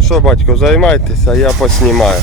Ну що, батько, займайтеся, я поснімаю.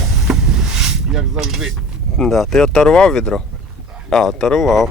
Як завжди. Да, ти оторвав відро? А, оторвав.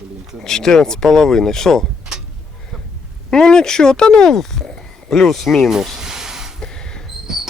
Блін, це 14 з половиною. Що? Ну нічого, та ну плюс-мінус.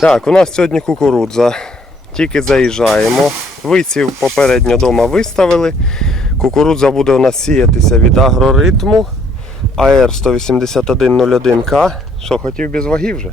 Так, у нас сьогодні кукурудза. Тільки заїжджаємо. Висів попередньо вдома виставили. Кукурудза буде у нас сіятися від агроритму. АР 18101К. Що, хотів без ваги вже?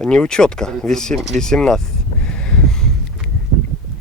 Ні, учетка. Вісім- 18.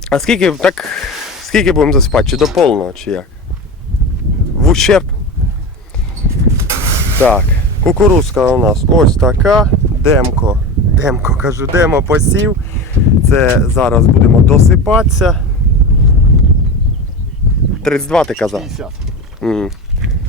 А скільки так. Скільки будемо заспати? Чи до повного, чи як? В ущерб. Так, кукурузка у нас ось така. Демко. Демко кажу, демо посів. Це зараз будемо досипатися. 32 ти казав? 50. М,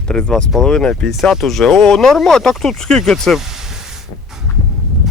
32,5, 50 уже. О, нормально, так тут скільки це.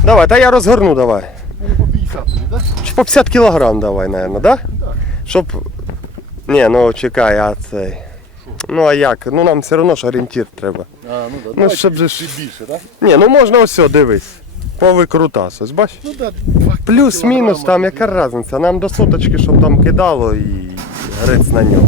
Давай, та я розгорну давай. Ну, по 50 тобі, так? Чи по 50 кілограм давай, наверное, да? Так. Щоб. Ні, ну чекай, а цей. Ну а як? Ну нам все одно ж орієнтир треба. А, ну да. Ну, щоб же ж- більше, так? Ні, ну можна ось, дивись. По викрутасу, ось бач? Ну да, два Плюс-мінус там кілограма. яка різниця. Нам до соточки, щоб там кидало і грець на нього.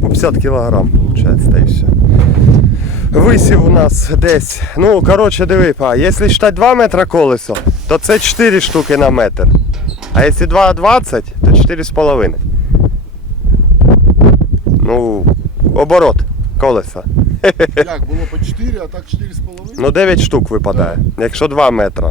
По 50 кілограм, виходить, та й все. Висів у нас десь. Ну, коротше, диви, па, якщо считать 2 метри колесо, то це 4 штуки на метр. А якщо 2,20, то 4,5. Ну, оборот колеса. Як, було по 4, а так 4,5? Ну 9 штук випадає, якщо 2 метри.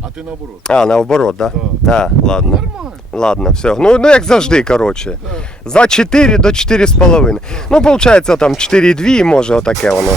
По 4,5. А ти наоборот. А, наоборот, так? Да? А, ладно. Нормально. Ладно, все. Ну, ну як завжди, коротше. Да. За 4 до 4,5. Ну, виходить, там 4,2 може отаке воно.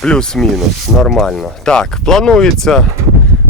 Плюс-мінус. Нормально. Так, планується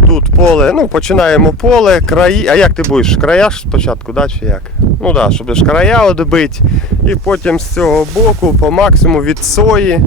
тут поле. Ну, починаємо поле, краї. А як ти будеш? Края ж спочатку, да, чи як? Ну так, да, щоб ж края одбити. І потім з цього боку по максимуму від сої,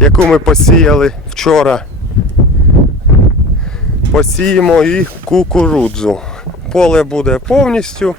яку ми посіяли вчора. Посіємо і кукурудзу. Поле буде повністю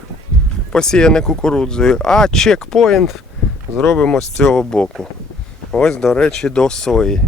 посіяне кукурудзою, а чекпоінт зробимо з цього боку. Ось, до речі, до сої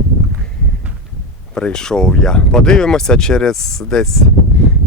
прийшов я. Подивимося через десь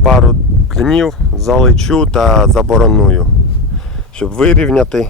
пару днів залечу та забороную, щоб вирівняти,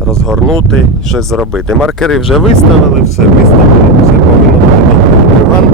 розгорнути, щось зробити. Маркери вже виставили, все виставили, все повинно бути. Іван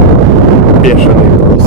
бешений просто.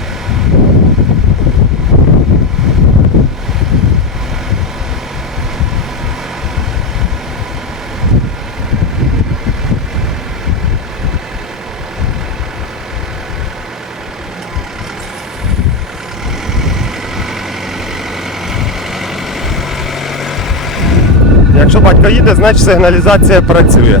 Якщо батько їде, значить сигналізація працює.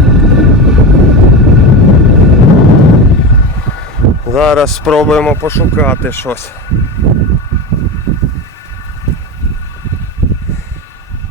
Зараз спробуємо пошукати щось.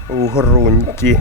У ґрунті.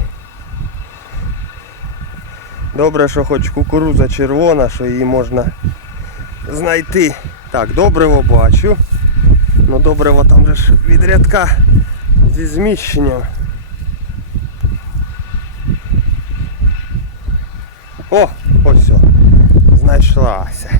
Добре, що хоч кукуруза червона, що її можна знайти. Так, добриво бачу. Ну добриво там же ж від рядка зі зміщенням. О, ось. Знайшлася.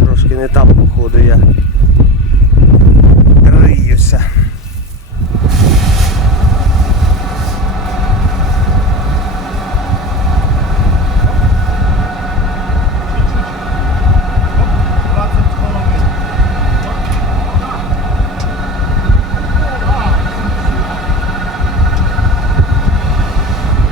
Трошки не там, походу, я риюся.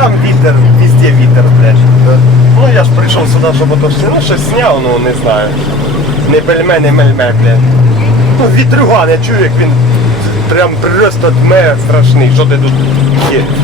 Там вітер, везде вітер, блядь. Ну я ж прийшов сюди, щоб ото все, ну щось зняв, ну не знаю. Не бельме, не мельме, блядь. Ну вітрюган, я чую, як він прям просто дме страшний. Що ти тут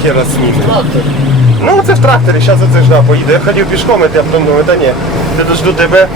хера снімеш? Ну це в тракторі, зараз оце ж да, поїде. Я ходив пішком, і я потім думаю, та ні, я дожду тебе,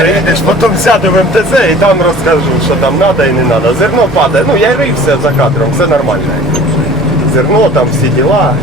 приїдеш, потім сяду в МТЗ і там розкажу, що там треба і не треба. Зерно падає. Ну я рився за кадром, все нормально. Зерно, там всі діла,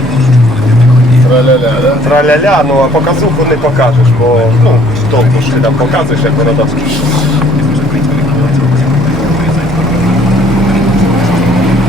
Тра-ля-ля, да? траля-ля, ну а показуху не покажеш, бо ну, толку ж ти там показуєш, як воно там.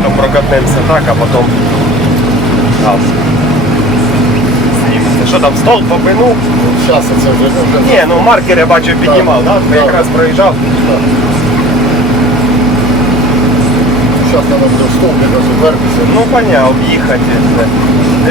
То прокатнемося так, а потім газ. Що там, стол попинув? Зараз це вже. Ні, ну маркер я бачу піднімав, да? Ти Так. якраз проїжджав. Зараз треба буде в стовпі розвертися. Ну поняв, об'їхати. Це.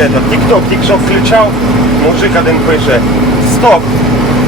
Тік-ток тільки включав, мужик один пише. Стоп!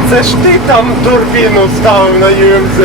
Це ж ти там турбіну ставив на ЮМЗ.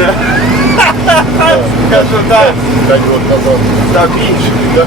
Кажу, так, П'ять років назад. та більше.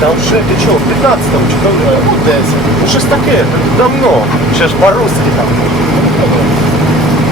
Там вже ти чого, в 15-му чи коли? Ну, 10. Ну щось таке, давно. Ще ж по-русски там.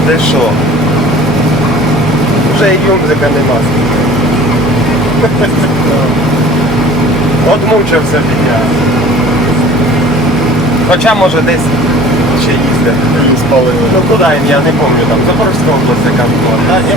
Ти що? Вже і юмзика нема. От мучився підня. Хоча може десь ще їздив. І. Ну куди він, я не пам'ятаю, там Запорізька область яка була, ні?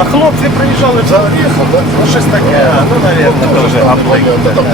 А хлопці приїжджали вже. Заїхав, так? Ну щось таке, а, ну, навірно, теж гаплик. Та там.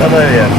Та, навірно.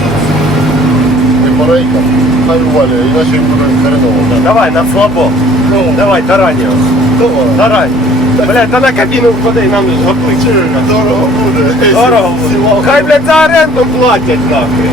І порейка. Хай увалює, іначе їм буде хреново. Давай, на слабо. Ну, Давай, тарань його. давай. Тарань. Блядь, та на кабіну входи, нам обличчя. Дорого буде. Дорого. Сіла. Хай, блядь, за оренду платять нахуй.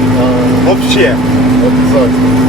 Вообще.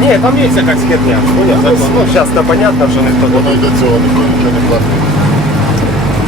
Ні, там є якась херня. Ну, зараз то понятно, що ніхто Воно й до цього ніхто нічого не платить.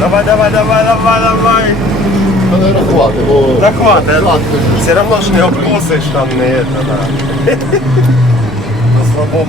Давай, давай, давай, давай, давай. Та не бо... Все равно ж не обкусиш там не это, да. На слабо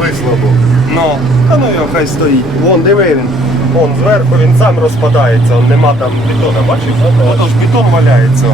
ми, слабо. Ну, а ну його хай стоїть. Вон, диви він. Вон зверху він сам розпадається, он нема там бетона, бачиш? Ото ж бетон валяється.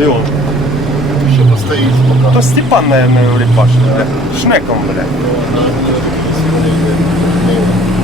І он. Що постоїть поки. То Степан, наверное, ріпаш, бля. Шнеком, бля.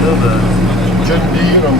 Ну да. Джандіром.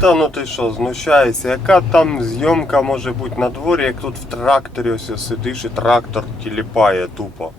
Та ну ти що, знущаєшся, яка там зйомка може бути на дворі, як тут в тракторі ось сидиш і трактор тіліпає тупо.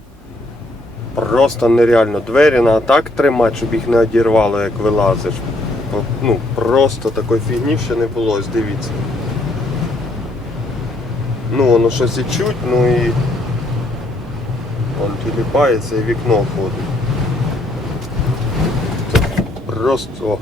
Просто нереально. Двері треба так тримати, щоб їх не одірвало, як вилазиш. Ну, просто такої фігні ще не було, ось дивіться. Ну, воно щось і чуть, ну і. Он тіліпається і вікно ходить. Просто.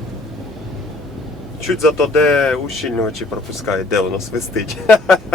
Чуть зато де ущільнювачі пропускає, де воно свистить.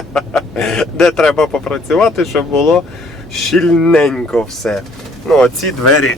де треба попрацювати, щоб було щільненько все. Ну, а ці двері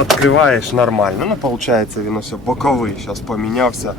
відкриваєш нормально. Ну, виходить, він ось боковий зараз помінявся.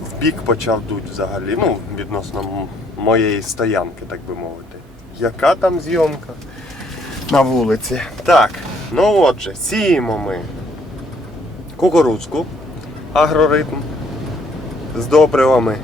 В бік почав дуть взагалі. Ну, відносно моєї стоянки, так би мовити. Яка там зйомка на вулиці? Так, ну отже, сіємо ми кукурудзку, агроритм з добривами.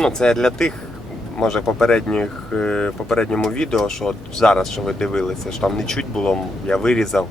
Ну, це для тих може попередніх, е, попередньому відео, що зараз, що ви дивилися, що там не чуть було, я вирізав,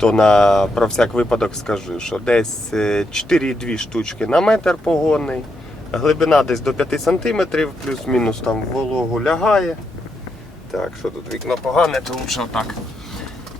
то на, про всяк випадок скажу, що десь е, 4,2 штучки на метр погонний, глибина десь до 5 см, плюс-мінус там вологу лягає. Так, що тут вікно погане, то лучше отак.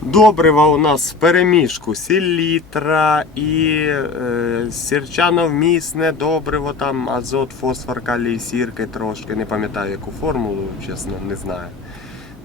Добрива у нас в переміжку селітра і е, сірчановмісне добриво, там азот, фосфор, калій, сірки трошки. Не пам'ятаю яку формулу, чесно, не знаю.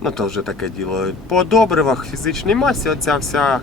Ну то вже таке діло. По добривах фізичній масі оця вся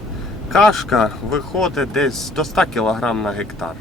кашка виходить десь до 100 кг на гектар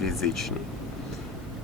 фізичній.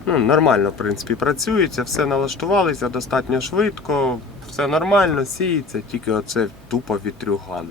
Ну, нормально, в принципі, працюється, все налаштувалися достатньо швидко, все нормально, сіється, тільки оце тупо вітрюган.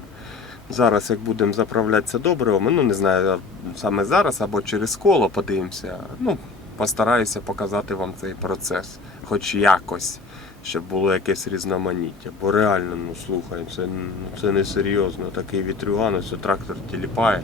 Зараз, як будемо заправлятися добривами, ну не знаю, саме зараз або через коло подивимося. Ну, постараюся показати вам цей процес, хоч якось, щоб було якесь різноманіття. Бо реально, ну слухай, це, ну, це не серйозно. Такий вітрюган, ось трактор тіліпає.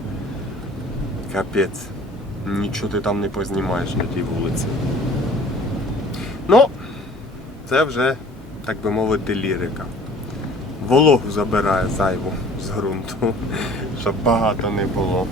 Капець. Нічого ти там не познімаєш на тій вулиці. Ну, це вже, так би мовити, лірика. Вологу забирає зайву з ґрунту, щоб багато не було.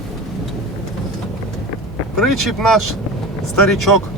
Причіп наш старічок.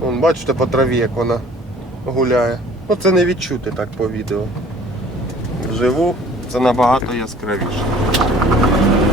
Вон, бачите по траві, як вона гуляє. Ну це не відчути так по відео. Вживу це набагато яскравіше.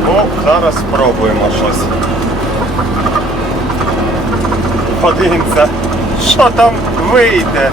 Ну, зараз спробуємо щось. Подивимося, що там вийде.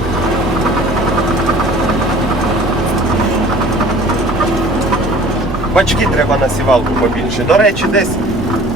Бачки треба на сівалку побільше. До речі, десь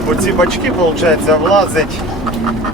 оці бачки, виходить, влазить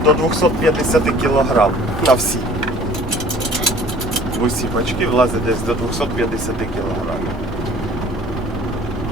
до 250 кг на всі. Усі бачки влазить десь до 250 кг.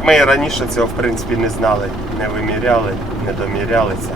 Ми раніше цього в принципі не знали, не виміряли, не домірялися.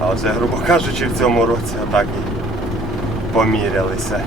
А оце, грубо кажучи, в цьому році отак і помірялися.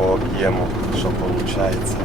По об'єму, що виходить.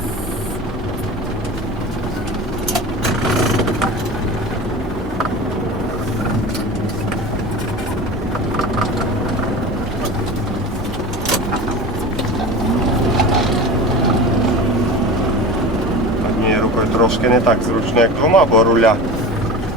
Однією рукою трошки не так зручно, як двома, бо руля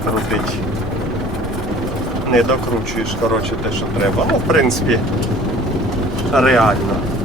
крутить. Не докручуєш, коротше, те, що треба. Ну, в принципі, реально.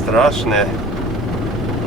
Страшне.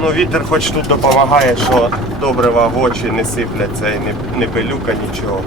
Ну, вітер хоч тут допомагає, що добрива в очі не сипляться і не, не пилюка нічого.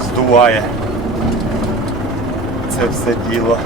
Здуває. Це все діло.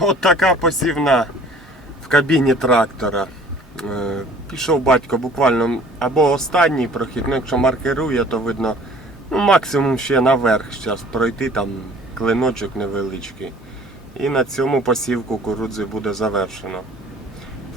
От така посівна в кабіні трактора. Е, Пішов батько буквально або останній прохід, ну якщо маркерує, то видно ну, максимум ще наверх зараз пройти, там клиночок невеличкий. І на цьому посів кукурудзи буде завершено.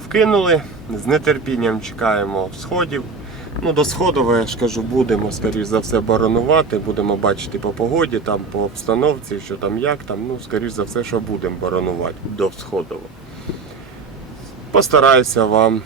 Вкинули, з нетерпінням чекаємо сходів. Ну, до сходового, я ж кажу, будемо, скоріш за все, боронувати, будемо бачити по погоді, там, по обстановці, що там як там, ну, скоріш за все, що будемо боронувати до сходового. Постараюся вам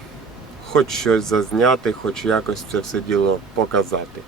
хоч щось зазняти, хоч якось це все діло показати.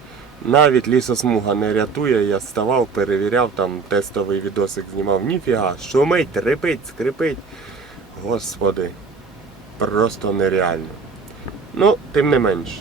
Навіть лісосмуга не рятує, я ставав, перевіряв, там тестовий відосик знімав, ніфіга, шумить, репить, скрипить. Господи, просто нереально. Ну, тим не менш.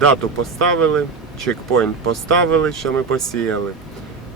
Дату поставили, чекпоінт поставили, що ми посіяли.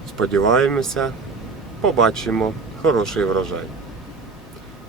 Сподіваємося, побачимо хороший врожай.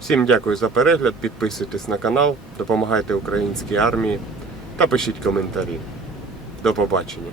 Всім дякую за перегляд, підписуйтесь на канал, допомагайте українській армії та пишіть коментарі. До побачення.